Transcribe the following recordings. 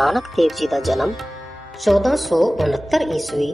ਨਾਨਕ ਦੇਵ ਜੀ ਦਾ ਜਨਮ 1469 ਈਸਵੀ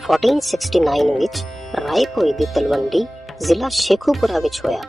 1469 ਵਿੱਚ ਰਾਏਪੁਰ ਦੀ ਤਲਵੰਡੀ ਜ਼ਿਲ੍ਹਾ ਸ਼ੇਖੂਪੁਰਾ ਵਿੱਚ ਹੋਇਆ।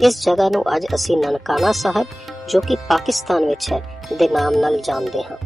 ਇਸ ਜਗ੍ਹਾ ਨੂੰ ਅੱਜ ਅਸੀਂ ਨਨਕਾਣਾ ਸਾਹਿਬ, ਜੋ ਕਿ ਪਾਕਿਸਤਾਨ ਵਿੱਚ ਹੈ, ਦੇ ਨਾਮ ਨਾਲ ਜਾਣਦੇ ਹਾਂ।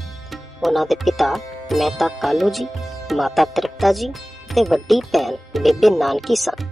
ਉਹਨਾਂ ਦੇ ਪਿਤਾ ਮਹਿਤਾ ਕਾਲੂ ਜੀ, ਮਾਤਾ ਤ੍ਰਿਪਤਾ ਜੀ ਤੇ ਵੱਡੀ ਭੈਣ ਬੇਬੇ ਨਾਨਕੀ ਸਨ।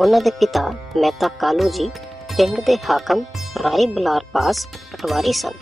ਉਹਨਾਂ ਦੇ ਪਿਤਾ ਮਹਿਤਾ ਕਾਲੂ ਜੀ ਪਿੰਡ ਦੇ ਹਾਕਮ ਰਾਏ ਬਲਾਰ ਪਾਸ ਪਟਵਾਰੀ ਸਨ।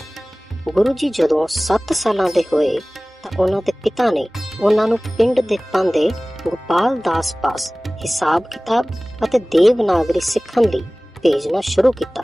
ਗੁਰੂ ਜੀ ਜਦੋਂ 7 ਸਾਲਾਂ ਦੇ ਹੋਏ ਤਾਂ ਉਹਨਾਂ ਦੇ ਪਿਤਾ ਨੇ ਉਹਨਾਂ ਨੂੰ ਪਿੰਡ ਦੇ ਪੰਦੇ ਗੋਪਾਲ ਦਾਸ ਪਾਸ ਹਿਸਾਬ ਕਿਤਾਬ ਅਤੇ ਦੇਵਨਾਗਰੀ ਸਿੱਖਣ ਲਈ ਭੇਜਣਾ ਸ਼ੁਰੂ ਕੀਤਾ।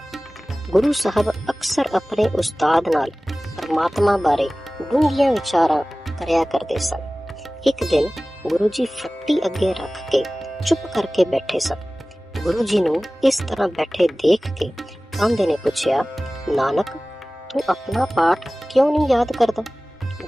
ਗੁਰੂ ਸਾਹਿਬ ਅਕਸਰ ਆਪਣੇ ਉਸਤਾਦ ਨਾਲ ਪਰਮਾਤਮਾ ਬਾਰੇ ਡੂੰਘੀਆਂ ਵਿਚਾਰਾਂ ਕਰਿਆ ਕਰਦੇ ਸਨ। ਇੱਕ ਦਿਨ ਗੁਰੂ ਜੀ ਫੱਟੀ ਅੱਗੇ ਰੱਖ ਕੇ ਚੁੱਪ ਕਰਕੇ ਬੈਠੇ ਸਨ। ਗੁਰੂ ਜੀ ਨੂੰ ਇਸ ਤਰ੍ਹਾਂ ਬੈਠੇ ਦੇਖ ਕੇ ਕੰਦੇ ਨੇ ਪੁੱਛਿਆ, ਨਾਨਕ ਤੂੰ ਆਪਣਾ ਪਾਠ ਕਿਉਂ ਨਹੀਂ ਯਾਦ ਕਰਦਾ?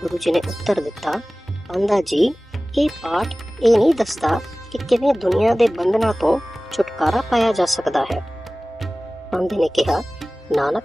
ਗੁਰੂ ਜੀ ਨੇ ਉੱਤਰ ਦਿੱਤਾ ਪੰਦਾ ਜੀ, ਇਹ ਪਾਠ ਇਹ ਨਹੀਂ ਦੱਸਦਾ ਕਿ ਕਿਵੇਂ ਦੁਨੀਆ ਦੇ ਬੰਧਨਾਂ ਤੋਂ ਛੁਟਕਾਰਾ ਪਾਇਆ ਜਾ ਸਕਦਾ ਹੈ। ਪੰਦੇ ਨੇ ਕਿਹਾ, ਨਾਨਕ,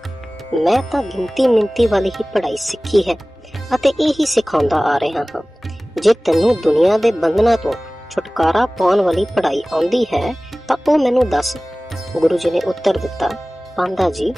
ਮੈਂ ਤਾਂ ਗਿਣਤੀ ਮਿੰਤੀ ਵਾਲੀ ਹੀ ਪੜ੍ਹਾਈ ਸਿੱਖੀ ਹੈ ਅਤੇ ਇਹ ਹੀ ਸਿਖਾਉਂਦਾ ਆ ਰਿਹਾ ਹਾਂ। ਜੇ ਤੈਨੂੰ ਦੁਨੀਆ ਦੇ ਬੰਧਨਾਂ ਤੋਂ ਛੁਟਕਾਰਾ ਪਾਉਣ ਵਾਲੀ ਪੜ੍ਹਾਈ ਆਉਂਦੀ ਹੈ, ਤਾਂ ਉਹ ਮੈਨੂੰ ਦੱਸ। ਗੁਰੂ ਜੀ ਨੇ ਉੱਤਰ ਦਿੱਤਾ ਪਾਂਦਾ ਜੀ,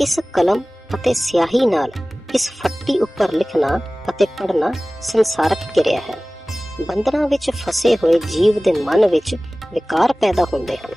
ਇਸ ਕਲਮ ਅਤੇ ਸਿਆਹੀ ਨਾਲ ਇਸ ਫੱਟੀ ਉੱਪਰ ਲਿਖਣਾ ਅਤੇ ਪੜ੍ਹਨਾ ਸੰਸਾਰਕ ਕਿਰਿਆ ਹੈ। ਬੰਧਨਾਂ ਵਿੱਚ ਫਸੇ ਹੋਏ ਜੀਵ ਦੇ ਮਨ ਵਿੱਚ ਵਿਕਾਰ ਪੈਦਾ ਹੁੰਦੇ ਹਨ।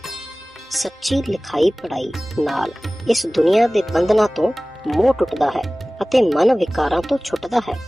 ਸੱਚੀ ਲਿਖਾਈ ਪੜ੍ਹਾਈ ਨਾਲ ਇਸ ਦੁਨੀਆ ਦੇ ਬੰਧਨਾਂ ਤੋਂ ਮੋਹ ਟੁੱਟਦਾ ਹੈ ਅਤੇ ਮਨ ਵਿਕਾਰਾਂ ਤੋਂ ਛੁੱਟਦਾ ਹੈ।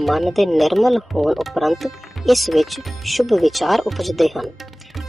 ਮਨ ਦੇ ਨਿਰਮਲ ਹੋਣ ਉਪਰੰਤ ਇਸ ਵਿੱਚ ਸ਼ੁਭ ਵਿਚਾਰ ਉਪਜਦੇ ਹਨ।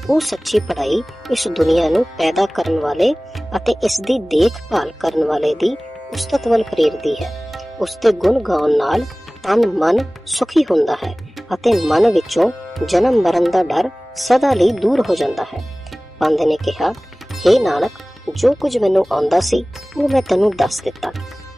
ਉਹ ਸੱਚੀ ਪੜ੍ਹਾਈ ਇਸ ਦੁਨੀਆ ਨੂੰ ਪੈਦਾ ਕਰਨ ਵਾਲੇ ਅਤੇ ਇਸ ਦੀ ਦੇਖਭਾਲ ਕਰਨ ਵਾਲੇ ਦੀ ਉਸਤਤ ਵੱਲ ਪ੍ਰੇਰਦੀ ਹੈ। ਉਸ ਦੇ ਗੁਣ ਗਾਉਣ ਨਾਲ ਤਨ, ਮਨ ਸੁਖੀ ਹੁੰਦਾ ਹੈ ਅਤੇ ਮਨ ਵਿੱਚੋਂ ਜਨਮ ਮਰਨ ਦਾ ਡਰ ਸਦਾ ਲਈ ਦੂਰ ਹੋ ਜਾਂਦਾ ਹੈ। ਪੰਧ ਨੇ ਕਿਹਾ हे ਨਾਨਕ, ਜੋ ਕੁਝ ਮੈਨੂੰ ਆਉਂਦਾ ਸੀ, ਉਹ ਮੈਂ ਤੈਨੂੰ ਦੱਸ ਦਿੱਤਾ।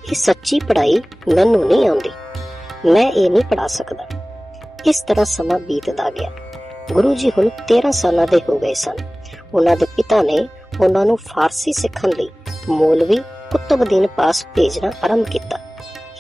ਇਹ ਸੱਚੀ ਪੜ੍ਹਾਈ ਮੈਨੂੰ ਨਹੀਂ ਆਉਂਦੀ। ਮੈਂ ਇਹ ਨਹੀਂ ਪੜਾ ਸਕਦਾ। ਇਸ ਤਰ੍ਹਾਂ ਸਮਾਂ ਬੀਤਦਾ ਗਿਆ। ਗੁਰੂ ਜੀ ਹੁਣ 13 ਸਾਲਾਂ ਦੇ ਹੋ ਗਏ ਸਨ। ਉਹਨਾਂ ਦੇ ਪਿਤਾ ਨੇ ਉਹਨਾਂ ਨੂੰ ਫਾਰਸੀ ਸਿੱਖਣ ਲਈ ਮੌਲਵੀ ਕੁਤਬਦੀਨ ਪਾਸ ਭੇਜਣਾ ਆਰੰਭ ਕੀਤਾ।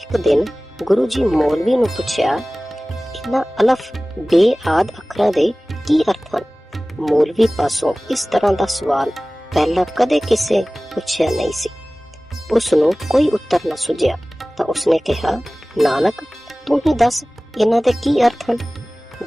ਇੱਕ ਦਿਨ ਗੁਰੂ ਜੀ ਮੌਲਵੀ ਨੂੰ ਪੁੱਛਿਆ, ਇਹਨਾਂ ਅਲਫ, ਬੇ ਅੱਖਰਾਂ ਦੇ ਕੀ ਅਰਥ ਹਨ? ਮੌਲਵੀ ਪਾਸੋਂ ਇਸ ਤਰ੍ਹਾਂ ਦਾ ਸਵਾਲ ਪਹਿਲਾਂ ਕਦੇ ਕਿਸੇ ਪੁੱਛਿਆ ਨਹੀਂ ਸੀ। ਉਸ ਨੂੰ ਕੋਈ ਉੱਤਰ ਨਾ ਸੁਝਿਆ, ਤਾਂ ਉਸਨੇ ਕਿਹਾ, ਨਾਨਕ, ਤੂੰ ਹੀ ਦੱਸ, ਇਹਨਾਂ ਦੇ ਕੀ ਅਰਥ ਹਨ?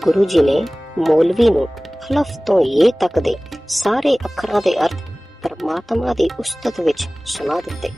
ਗੁਰੂ ਜੀ ਨੇ ਮੌਲਵੀ ਨੂੰ ਅਲਫ਼ ਤੋਂ ਇਹ ਤੱਕ ਦੇ ਸਾਰੇ ਅੱਖਰਾਂ ਦੇ ਅਰਥ ਪਰਮਾਤਮਾ ਦੀ ਉਸਤਤ ਵਿੱਚ ਸੁਣਾ ਦਿੱਤੇ।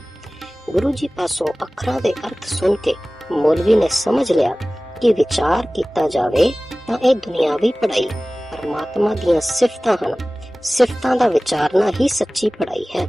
ਗੁਰੂ ਜੀ ਪਾਸੋਂ ਅੱਖਰਾਂ ਦੇ ਅਰਥ ਸੁਣ ਕੇ ਮੌਲਵੀ ਨੇ ਸਮਝ ਲਿਆ ਕਿ ਵਿਚਾਰ ਕੀਤਾ ਜਾਵੇ ਤਾਂ ਇਹ ਦੁਨਿਆਵੀ ਪੜ੍ਹਾਈ ਪਰਮਾਤਮਾ ਦੀਆਂ ਸਿਫਤਾਂ ਹਨ। ਸਿਫਤਾਂ ਦਾ ਵਿਚਾਰਨਾ ਹੀ ਸੱਚੀ ਪੜ੍ਹਾਈ ਹੈ।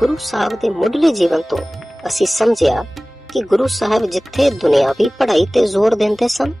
ਗੁਰੂ ਸਾਹਿਬ ਦੇ ਮੁੱਢਲੇ ਜੀਵਨ ਤੋਂ ਅਸੀਂ ਸਮਝਿਆ ਕਿ ਗੁਰੂ ਸਾਹਿਬ ਜਿੱਥੇ ਦੁਨਿਆਵੀ ਪੜ੍ਹਾਈ ਤੇ ਜ਼ੋਰ ਦਿੰਦੇ ਸਨ,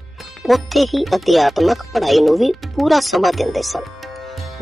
ਉੱਥੇ ਹੀ ਅਧਿਆਤਮਕ ਪੜ੍ਹਾਈ ਨੂੰ ਵੀ ਪੂਰਾ ਸਮਾਂ ਦਿੰਦੇ ਸਨ।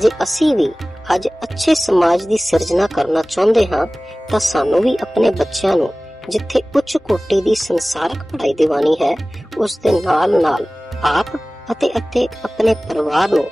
ਜੇ ਅਸੀਂ ਵੀ ਅੱਜ ਅੱਛੇ ਸਮਾਜ ਦੀ ਸਿਰਜਣਾ ਕਰਨਾ ਚਾਹੁੰਦੇ ਹਾਂ, ਤਾਂ ਸਾਨੂੰ ਵੀ ਆਪਣੇ ਬੱਚਿਆਂ ਨੂੰ ਜਿੱਥੇ ਉੱਚ ਕੋਟੀ ਦੀ ਸੰਸਾਰਕ ਪੜ੍ਹਾਈ ਦਿਵਾਨੀ ਹੈ, ਉਸ ਦੇ ਨਾਲ-ਨਾਲ ਆਪ ਅਤੇ ਅਤੇ ਆਪਣੇ ਪਰਿਵਾਰ ਨੂੰ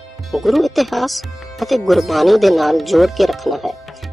ਗੁਰੂ ਇਤਿਹਾਸ ਅਤੇ ਗੁਰਬਾਣੀ ਦੇ ਨਾਲ ਜੋੜ ਕੇ ਰੱਖਣਾ ਹੈ,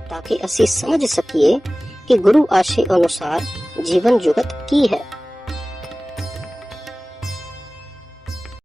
ਤਾਂ ਕਿ ਅਸੀਂ ਸਮਝ ਸਕੀਏ ਕਿ ਗੁਰੂ ਆਸ਼ੇ ਅਨੁਸਾਰ ਜੀਵਨ ਜੁਗਤ ਕੀ ਹੈ।